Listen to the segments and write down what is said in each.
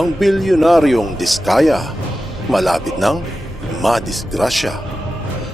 ang bilyonaryong Diskaya malapit ng madisgrasya.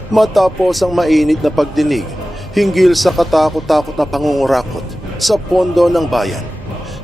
Matapos ang mainit na pagdinig hinggil sa katakot-takot na pangungurakot sa pondo ng bayan,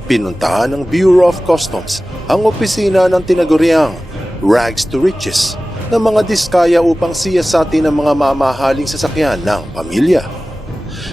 pinuntahan ng Bureau of Customs ang opisina ng tinaguriang Rags to Riches ng mga Diskaya upang siyasatin ang mga mamahaling sasakyan ng pamilya.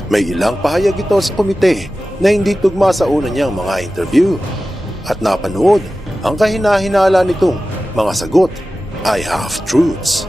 May ilang pahayag ito sa komite na hindi tugma sa una niyang mga interview at napanood ang kahinahinala nitong mga sagot ay half-truths.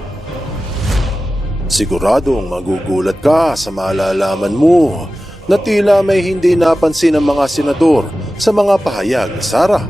Siguradong magugulat ka sa malalaman mo na tila may hindi napansin ng mga senador sa mga pahayag ni Sarah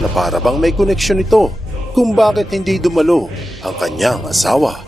na para bang may koneksyon ito kung bakit hindi dumalo ang kanyang asawa.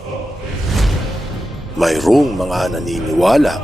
Mayroong mga naniniwala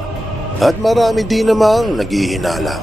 at marami din namang naghihinala.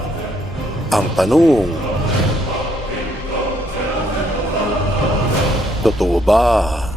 Ang tanong, Totoo ba?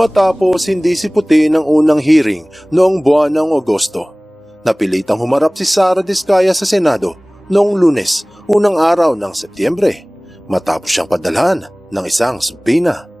Matapos hindi si Puti ng unang hearing noong buwan ng Agosto, napilitang humarap si Sara Diskaya sa Senado noong lunes, unang araw ng Setyembre, matapos siyang padalhan ng isang subpina.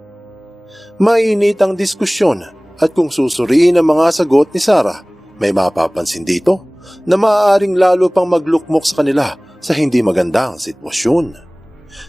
Mainit ang diskusyon at kung susuriin ang mga sagot ni Sara, may mapapansin dito na maaaring lalo pang maglukmok sa kanila sa hindi magandang sitwasyon.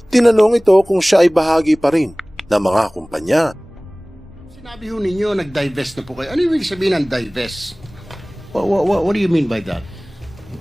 Tinanong ito kung siya ay bahagi pa rin ng mga kumpanya Sinabi ho ninyo, nag-divest na po kayo. Ano yung sabihin ng divest? What, what, what do you mean by that?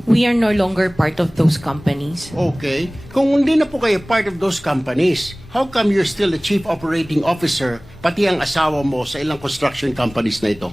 We are no longer part of those companies. Okay. Kung hindi na po kayo part of those companies, how come you're still the chief operating officer, pati ang asawa mo sa ilang construction companies na ito?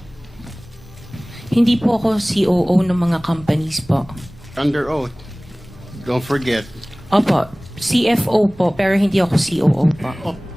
Hindi po ako COO ng mga companies po. Under oath. Don't forget. Opo, CFO po, pero hindi ako COO po.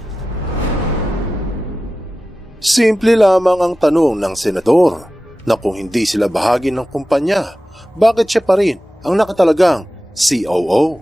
Simple lamang ang tanong ng senador na kung hindi sila bahagi ng kumpanya, bakit siya pa rin ang nakatalagang COO?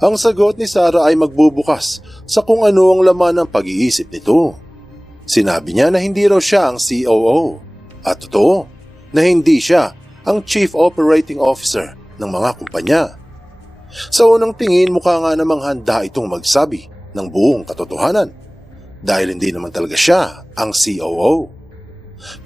Ang sagot ni Sarah ay magbubukas sa kung ano ang laman ng pag-iisip nito. Sinabi niya na hindi raw siya ang COO at totoo na hindi siya ang Chief Operating Officer ng mga kumpanya. Sa unang tingin mukha nga namang handa itong magsabi ng buong katotohanan dahil hindi naman talaga siya ang COO.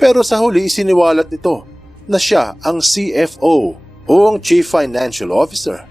Pero sa huli isiniwalat nito na siya ang CFO o ang Chief Financial Officer.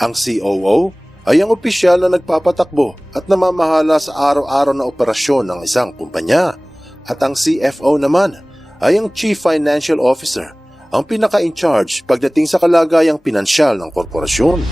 Ang COO ay ang opisyal na nagpapatakbo at namamahala sa araw-araw na operasyon ng isang kumpanya at ang CFO naman ay ang Chief Financial Officer ang pinaka-in charge pagdating sa kalagayang pinansyal ng korporasyon.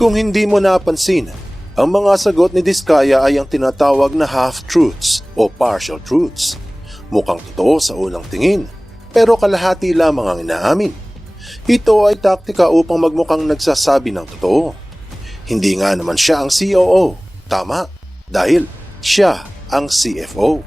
Kung hindi mo napansin, ang mga sagot ni Diskaya ay ang tinatawag na half-truths o partial truths. Mukhang totoo sa unang tingin, pero kalahati lamang ang inaamin. Ito ay taktika upang magmukhang nagsasabi ng totoo. Hindi nga naman siya ang COO, tama, dahil siya ang CFO.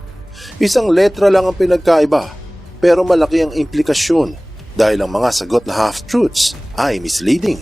Isang letra lang ang pinagkaiba, pero malaki ang implikasyon dahil ang mga sagot na half-truths ay misleading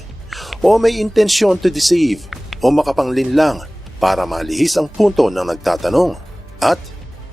o may intensyon to deceive o makapanglinlang para malihis ang punto ng nagtatanong. At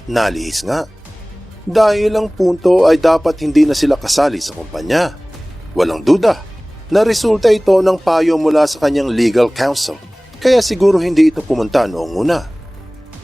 nalihis nga. Dahil ang punto ay dapat hindi na sila kasali sa kumpanya. Walang duda na resulta ito ng payo mula sa kanyang legal counsel kaya siguro hindi ito pumunta noong una.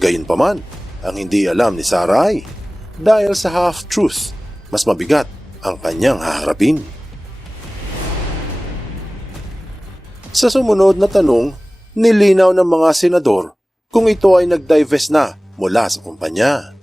Gayunpaman, ang hindi alam ni Sarai dahil sa half-truth, mas mabigat ang kanyang haharapin. Sa sumunod na tanong, nilinaw ng mga senador kung ito ay nag-divest na mula sa kumpanya.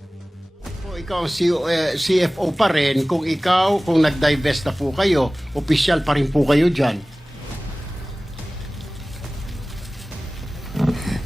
Kung ikaw CO, eh, CFO pa rin, kung ikaw, kung nag-divest na po kayo, opisyal pa rin po kayo dyan.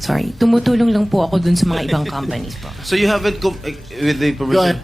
Sorry, tumutulong lang po ako dun sa mga ibang companies po. So you haven't com- eh, with the permission.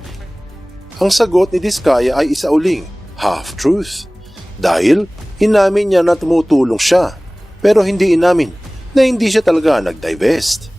Ang sagot ni Diskaya ay isa uling half-truth dahil inamin niya na tumutulong siya pero hindi inamin na hindi siya talaga nag-divest.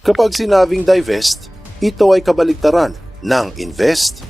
Kapag sinabing divest, ito ay kabaliktaran ng invest.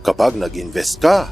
Kapag nag-invest ka,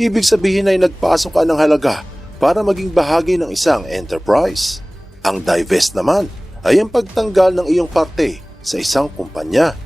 ibig sabihin ay nagpasok ka ng halaga para maging bahagi ng isang enterprise. Ang divest naman ay ang pagtanggal ng iyong parte sa isang kumpanya.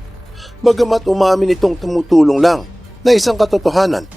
Bagamat umamin itong tumutulong lang na isang katotohanan,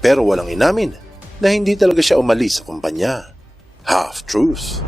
pero walang inamin na hindi talaga siya umalis sa kumpanya. Half-truth.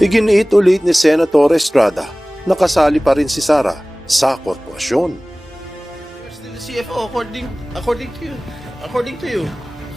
Iginiit ulit ni Senator Estrada na kasali pa rin si Sara sa korporasyon. You're still the CFO according according to you. According to you.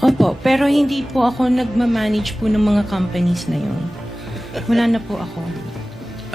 Opo, pero hindi po ako nagmamanage po ng mga companies na yun. Wala na po ako.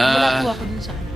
Wala po ako dun sa ano.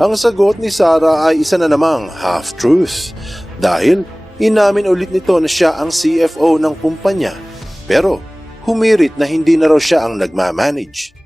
Ang sagot ni Sara ay isa na namang half-truth dahil inamin ulit nito na siya ang CFO ng kumpanya pero humirit na hindi na raw siya ang nagmamanage.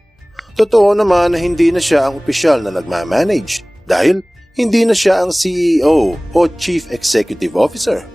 Totoo naman na hindi na siya ang opisyal na nagmamanage dahil hindi na siya ang CEO o Chief Executive Officer.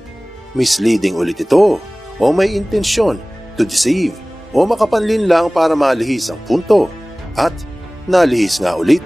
Misleading ulit ito o may intensyon to deceive o makapanlin lang para malihis ang punto at nalihis nga ulit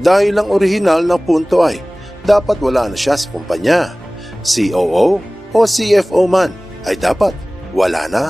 dahil ang orihinal na punto ay dapat wala na siya sa kumpanya. COO o CFO man ay dapat wala na.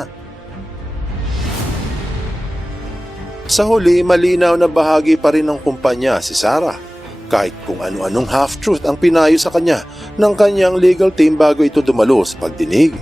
Sa huli, malinaw na bahagi pa rin ng kumpanya si Sarah. Kahit kung ano-anong half-truth ang pinayo sa kanya ng kanyang legal team bago ito dumalo sa pagdinig.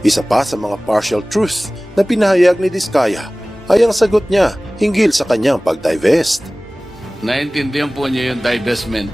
Isa pa sa mga partial truth na pinahayag ni Diskaya ay ang sagot niya hinggil sa kanyang pag-divest. Naintindihan po niyo yung divestment.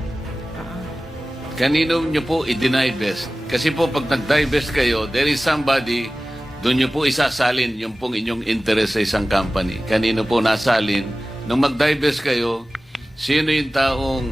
Kanino niyo po i-divest? Kasi po pag nag-divest kayo, there is somebody, doon niyo po isasalin yung pong inyong interest sa isang company. Kanino po nasalin? Nung mag-divest kayo, sino yung taong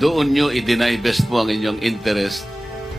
doon niyo i-divest po ang inyong interest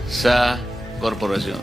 sa korporasyon?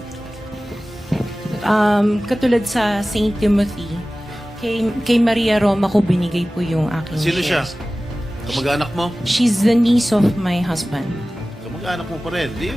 Um, katulad sa St. Timothy, kay, kay Maria Roma ko binigay po yung aking Sino siya? shares. Kamag-anak mo? She's the niece of my husband. Kamag-anak mo pa rin. Di,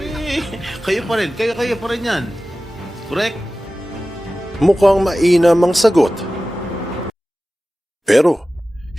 kayo pa rin. Kayo, kayo pa rin yan. Correct? Mukhang mainam ang sagot. Pero,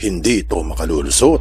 hindi ito makalulusot.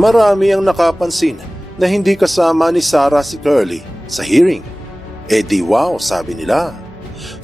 Marami ang nakapansin na hindi kasama ni Sarah si Curly sa hearing. E di wow, sabi nila.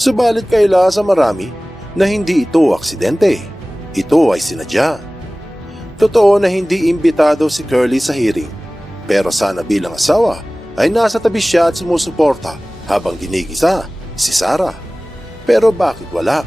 Subalit kaila sa marami na hindi ito aksidente. Ito ay sinadya. Totoo na hindi imbitado si Curly sa hearing. Pero sana bilang asawa ay nasa tabi siya at sumusuporta habang ginigisa si Sarah. Pero bakit wala?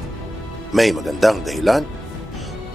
May magandang dahilan.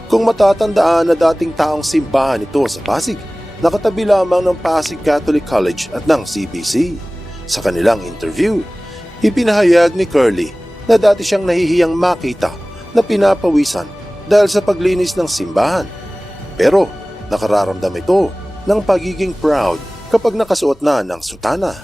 Kung matatandaan na dating taong simbahan ito sa Pasig, nakatabi lamang ng Pasig Catholic College at ng CBC. Sa kanilang interview, ipinahayag ni Curly na dati siyang nahihiyang makita na pinapawisan dahil sa paglinis ng simbahan. Pero nakararamdam ito ng pagiging proud kapag nakasuot na ng sutana.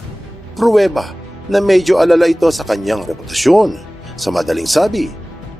Pruweba na medyo alala ito sa kanyang reputasyon. Sa madaling sabi,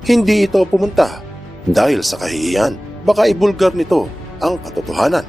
hindi ito pumunta dahil sa kahihiyan, baka ibulgar nito ang katotohanan.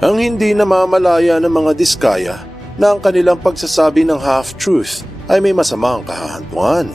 Ang hindi namamalaya ng mga diskaya na ang kanilang pagsasabi ng half-truth ay may masamang kahahantungan.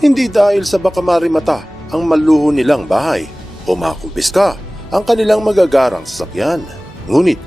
Hindi dahil sa baka marimata ang maluho nilang bahay o makumpiska ang kanilang magagarang sasakyan. Ngunit,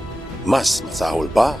mas masahol pa.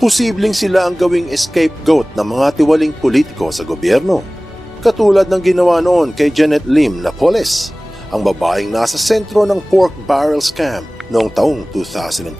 Posibleng sila ang gawing scapegoat ng mga tiwaling politiko sa gobyerno katulad ng ginawa noon kay Janet Lim Napoles, ang babaeng nasa sentro ng pork barrel scam noong taong 2012.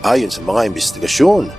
Ayon sa mga investigasyon,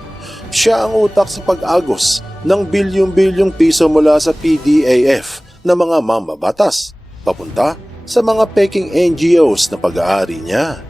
siya ang utak sa pag-agos ng bilyong-bilyong piso mula sa PDAF na mga mambabatas papunta sa mga peking NGOs na pag-aari niya.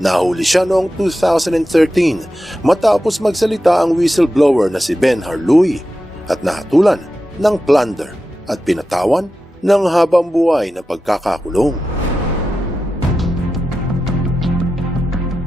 Nahuli siya noong 2013 matapos magsalita ang whistleblower na si Ben Harlui at nahatulan ng plunder at pinatawan ng habang buhay na pagkakakulong.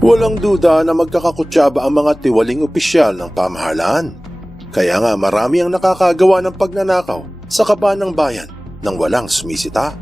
Walang duda na magkakakutsaba ang mga tiwaling opisyal ng pamahalaan. Kaya nga marami ang nakakagawa ng pagnanakaw sa kaba ng bayan nang walang sumisita.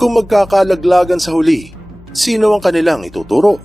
Kung magkakalaglagan sa huli, sino ang kanilang ituturo?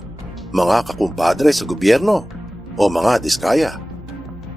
Mga kakumpadre sa gobyerno o mga diskaya?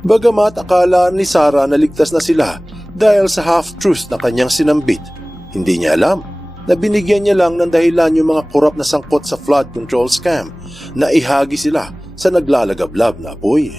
Bagamat akala ni Sarah na ligtas na sila dahil sa half-truth na kanyang sinambit, hindi niya alam na binigyan niya lang ng dahilan yung mga korap na sangkot sa flood control scam na ihagi sila sa naglalagablab na apoy.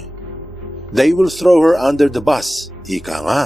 They will throw her under the bus, ika nga.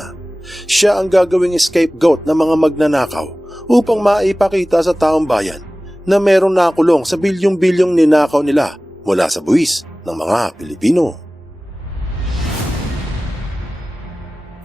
Siya ang gagawing scapegoat ng mga magnanakaw upang maipakita sa taong bayan na merong nakulong sa bilyong-bilyong ninakaw nila mula sa buwis ng mga Pilipino.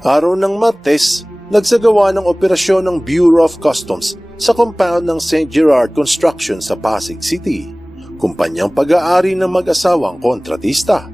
Araw ng Martes, nagsagawa ng operasyon ng Bureau of Customs sa compound ng St. Gerard Construction sa Pasig City, kumpanyang pag-aari ng mag-asawang kontratista.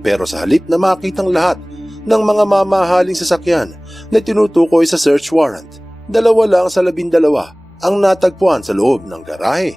Pero sa halip na makitang lahat ng mga mamahaling sasakyan na tinutukoy sa search warrant, dalawa lang sa labindalawa ang natagpuan sa loob ng garahe.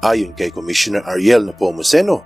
Ayon kay Commissioner Ariel Nepomuceno,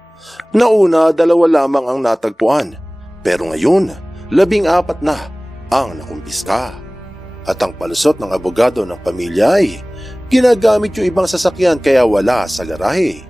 nauna dalawa lamang ang natagpuan, pero ngayon labing apat na ang nakumpiska. At ang palusot ng abogado ng pamilya ay ginagamit yung ibang sasakyan kaya wala sa garahe.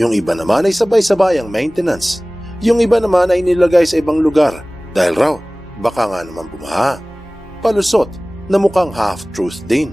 Yung iba naman ay sabay-sabay ang maintenance. Yung iba naman ay nilagay sa ibang lugar dahil raw baka nga naman bumaha. Palusot na mukhang half-truth din.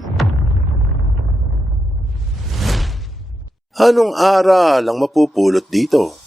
Anong aral ang mapupulot dito?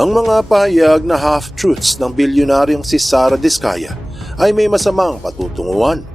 Ang mga pahayag na half-truths ng bilyonaryong si Sara Diskaya ay may masamang patutunguhan.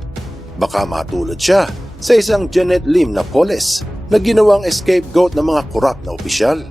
Baka matulad siya sa isang Janet Lim na polis na ginawang scapegoat ng mga korap na opisyal.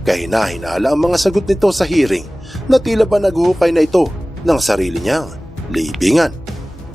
Kahina-hinala ang mga sagot nito sa hearing na tila ba naghuhukay na ito ng sarili niyang libingan.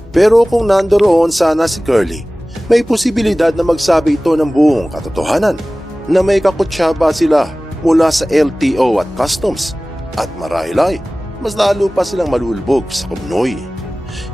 Pero kung nandoroon sana si Curly, may posibilidad na magsabi ito ng buong katotohanan na may kakutsaba sila mula sa LTO at Customs at marahil ay mas lalo pa silang malulubog sa kumnoy.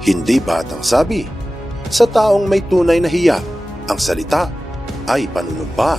Hindi batang sabi, sa taong may tunay na hiya, ang salita ay panunumpa.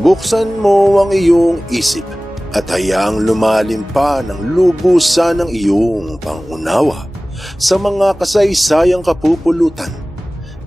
Buksan mo ang iyong isip at hayaang lumalim pa ng lubusan ng iyong pangunawa sa mga kasaysayang kapupulutan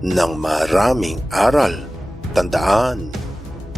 ng maraming aral. Tandaan,